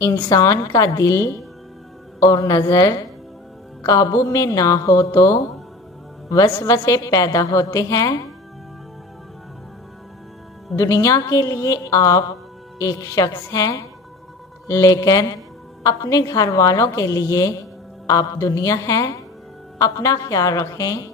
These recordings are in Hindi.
इंसान का दिल और नज़र काबू में ना हो तो वसवसे पैदा होते हैं। दुनिया के लिए आप एक शख्स हैं, लेकिन अपने घर वालों के लिए आप दुनिया हैं। अपना ख्याल रखें,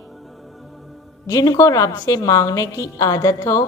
जिनको रब से मांगने की आदत हो,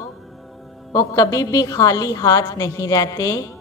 वो कभी भी खाली हाथ नहीं रहते।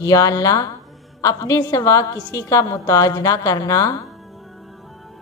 या अल्लाह, अपने सवा किसी का मुताज ना करना।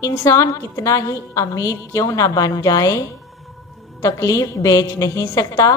इंसान कितना ही अमीर क्यों ना बन जाए, तकलीफ़ बेच नहीं सकता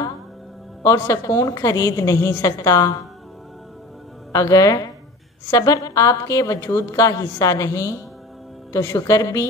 और सुकून खरीद नहीं सकता। अगर सब्र आपके वजूद का हिस्सा नहीं तो शुक्र भी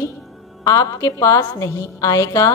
आपके पास नहीं आएगा,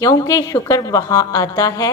क्योंकि शुक्र वहाँ आता है,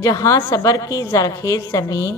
जहाँ सब्र की जरखेज ज़मीन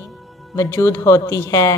मौजूद होती है।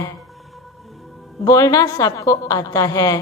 बोलना सबको आता है।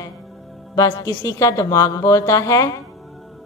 बस किसी का दिमाग बोलता है,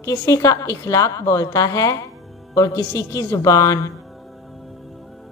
किसी का इखलाक बोलता है और किसी की ज़ुबान।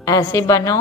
ऐसे बनो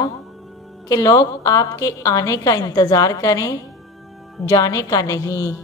कि लोग आपके आने का इंतज़ार करें, जाने का नहीं।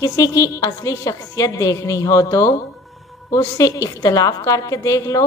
किसी की असली शख्सियत देखनी हो तो उससे इख्तलाफ करके देख लो।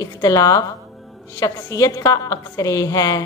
इख्तलाफ शख्सियत का अक्सरे है।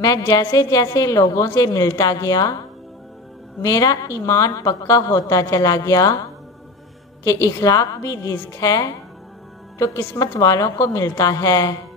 मैं जैसे जैसे लोगों से मिलता गया, मेरा ईमान पक्का होता चला गया कि इखलाक भी रिस्क है जो किस्मत वालों को मिलता है।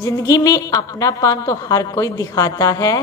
ज़िंदगी में अपनापन तो हर कोई दिखाता है,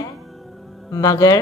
मगर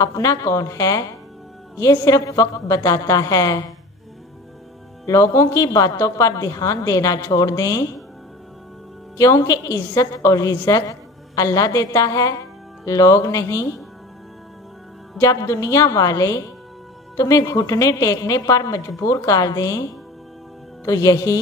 अपना कौन है, ये सिर्फ़ वक्त बताता है। लोगों की बातों पर ध्यान देना छोड़ दें, क्योंकि इज़्ज़त और रिजक अल्लाह देता है, लोग नहीं। जब दुनिया वाले तुम्हें घुटने टेकने पर मजबूर कर दें तो यही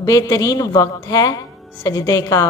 बेहतरीन वक्त है सजदे का।